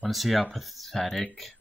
Want to see how pathetic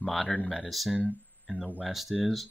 modern medicine in the West is?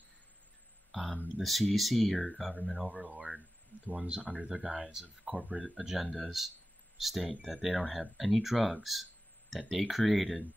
Um, the CDC, your government overlord, the ones under the guise of corporate agendas, state that they don't have any drugs that they created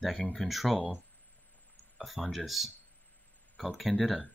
that can control a fungus called Candida.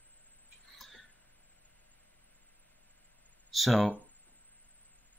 So,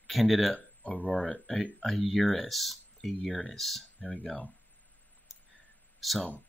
Candida aurora, a, a urus, a year is. There we go. So,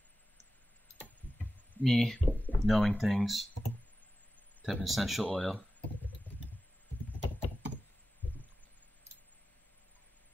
me knowing things, type in essential oil.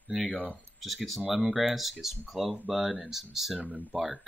And there you go. Just get some lemongrass, get some clove bud, and some cinnamon bark.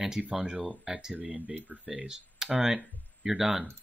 Antifungal activity in vapor phase. All right, you're done.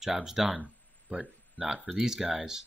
Job's done. But not for these guys,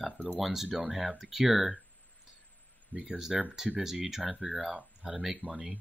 not for the ones who don't have the cure, because they're too busy trying to figure out how to make money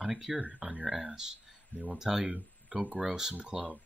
on a cure on your ass. And they will tell you, go grow some clove.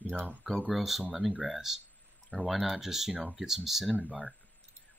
You know, go grow some lemongrass. Or why not just, you know, get some cinnamon bark?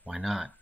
Why not?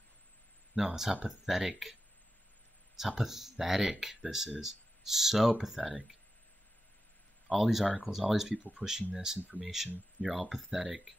No, it's how pathetic. It's how pathetic this is. So pathetic. All these articles, all these people pushing this information, you're all pathetic.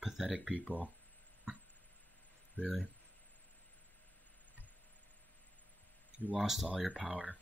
Pathetic people. Really? You lost all your power.